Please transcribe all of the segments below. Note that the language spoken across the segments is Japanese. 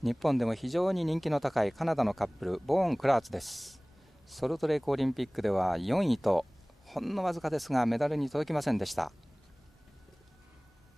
日本でも非常に人気の高いカナダのカップルボーン・クラーツです。ソルトレークオリンピックでは4位とほんのわずかですがメダルに届きませんでした。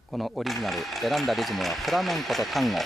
このオリジナル選んだリズムはフラメンコとタンゴ。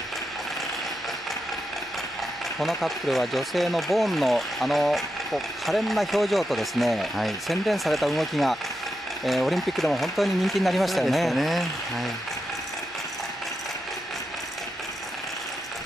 このカップルは女性のボーンのあの可憐な表情とですね、はい、洗練された動きが、えー、オリンピックでも本当に人気になりましたよね。ね。はい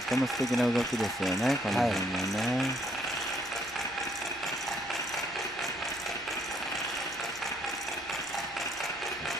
ても素敵な動きですよね、この辺のね。はい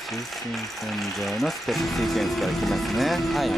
中心線上のステップシークエンスからきますね。はい、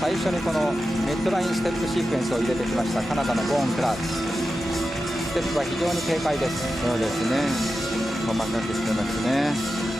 最初にこのメッドラインステップシークエンスを入れてきましたカナダのボーン・クラーツステップは非常に軽快です。そうですね。細かくしてますね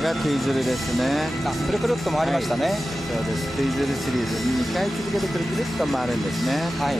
がトゥイズルですね。あくるくるっと回りましたね、はい、そうです。トゥイズルシリーズ。2回続けてくるくるっと回るんですね。はい。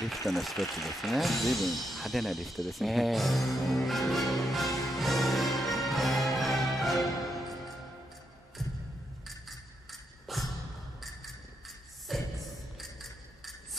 リフトの一つですね。随分派手なリフトですね、えー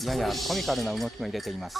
ややコミカルな動きも入れています。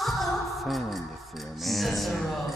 そうなんですよね。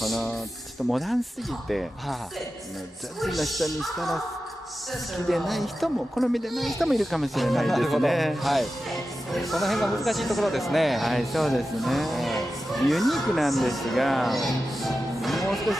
このちょっとモダンすぎて、はあ、ジャッジの人にしたら好きでない人も好みでない人もいるかもしれないですね。はい。その辺が難しいところですね。はいそうですね、ユニークなんですがもう少し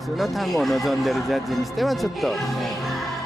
普通の単語を望んでるジャッジにしてはちょっと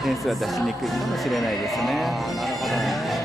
点数は出しにくいかもしれないですね。なるほどね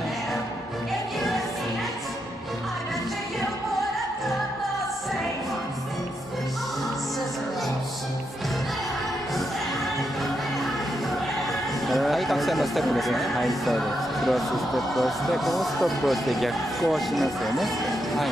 角線のステップです。ねはいそうです。クロスステップをしてこのストップをして逆行しますよね。はい。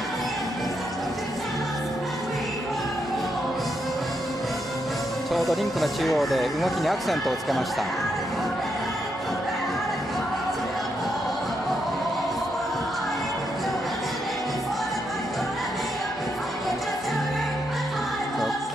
ちょうどリンクの中央で動きにアクセントをつけました。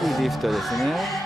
大きいリフトですね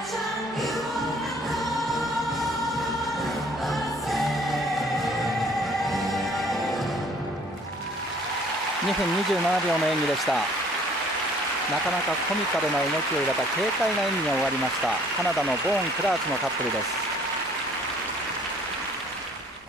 2分27秒の演技でした。なかなかコミカルな動きを入れた軽快な演技が終わりました。カナダのボーン・クラーツのカップルです。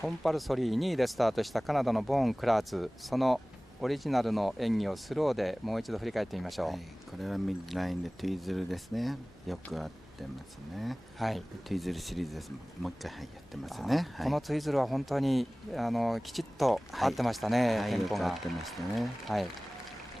コンパルソリー2位でスタートしたカナダのボーン・クラーツそのオリジナルの演技をスローでもう一度振り返ってみましょう、はい、これはミッドラインでトゥイズルですね。よく合ってますね。はい。トゥイズルシリーズですもう一回はいやってますね。このトゥイズルは本当にあのきちっと合ってましたね。はい、テンポが合ってましたね。はい。こ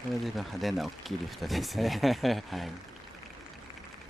れは随分派手な大きいリフトですね。はい。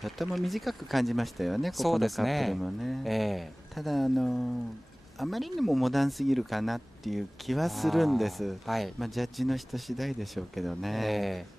とても短く感じましたよね。ここのカップルもね。ねえー、ただあのあまりにもモダンすぎるかなっていう気はするんです。はい。まあジャッジの人次第でしょうけどね。えー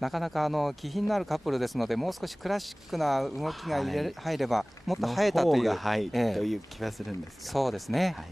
なかなかあの気品のあるカップルですのでもう少しクラシックな動きが入れ、はい、入ればもっと映えたという、はい、えー、という気はするんですそうですね、はい、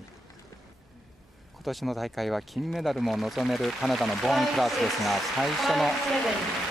今年の大会は金メダルも望めるカナダのボーン・クラーツですが最初の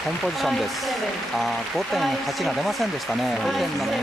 コンポジションですあ5.8が出ませんでしたね5点なのはい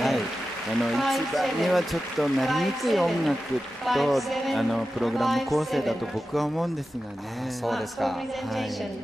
あの一番にはちょっとなりにくい音楽とあのプログラム構成だと僕は思うんですがね。そうですか。はい、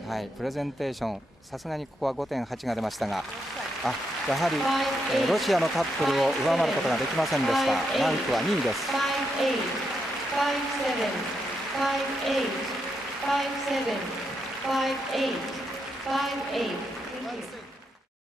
はい、プレゼンテーションさすがにここは5.8が出ましたが、あやはり、えー、ロシアのカップルを上回ることができませんでした。ランクは2位です。five eight, five seven, five eight, five eight. Thank you.